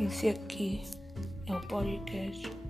Esse aqui é o podcast.